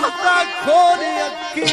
अंता खोल अखी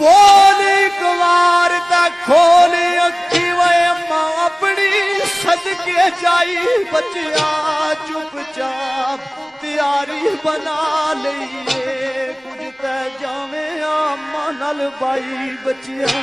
बोले कुमार ता खोले अखी वे अम्मा अपनी सदके जाई बचिया चुपचाप तैयारी बना लिए कुछ ते जावे अम्मा नल बाई बचिया।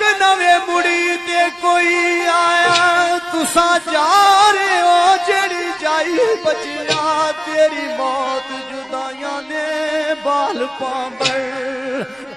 तक नवे मुड़ी ते कोई आया। तुसा जा रहे हो जड़ी जाई बचिया। तेरी मौत जुदाइया ने बाल पांबर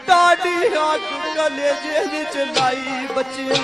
टाडी अग कलेजे विच लाई बचिया।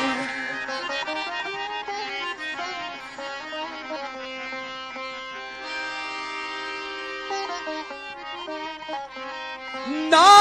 ना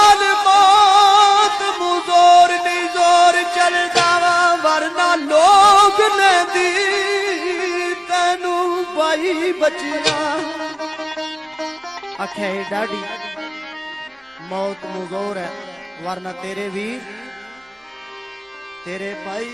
वही बचिया। आख्या हे डाडी, मौत मजोर है, वरना तेरे वीर तेरे भाई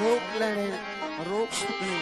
रोक लेने, रोक सकने,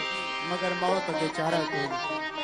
मगर मौत बेचारा कोई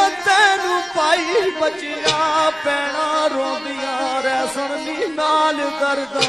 ਤੈਨੂੰ ਪਾਈ ਬਚਿਆ ਪੈਣਾ ਰੋਂਦੀਆਂ ਰਹਿਸਣ ਦੀ ਨਾਲ ਦਰਦਾਂ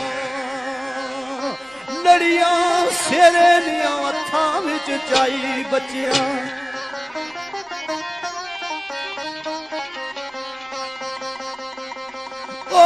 ਲੜੀਆਂ ਸਿਰੇ ਦੀਆਂ ਹੱਥਾਂ ਵਿੱਚ ਚਾਈ ਬਚਿਆ ਓ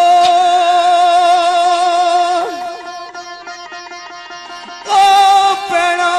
ਓ ਪੈਣਾ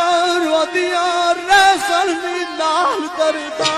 ਰੋਦੀਆਂ ਰਹਿਸਣ ਦੀ ਲਾਲ ਕਰਦਾ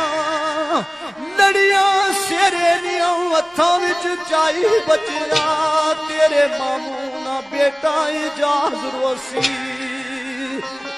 ਲੜੀਆਂ ਸਿਰੇ ਦੀਆਂ ਹੱਥਾਂ ਵਿੱਚ ਚਾਈ ਬਚਿਆ ਤੇਰੇ ਮਾਮੂ ਨਾ ਬੇਟਾ ਇਜਾਜ਼ ਰੋਸੀ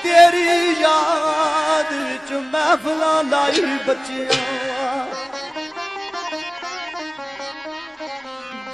ਤੇਰੀ ਯਾਦ ਵਿੱਚ ਮਹਿਫਲਾਂ ਲਾਈ ਬਚਿਆ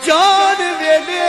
ਜਾਨ ਵੇਲੇ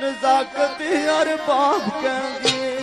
ਨਜ਼ਾਕਤ ਅਰਬਾਬ ਕਹਿੰਦੇ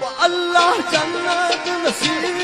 ਵਾ ਅੱਲਾਹ ਜੰਨਤ ਨਸੀਬ ਫਰਮਾਈ ਬੱਚਿਓ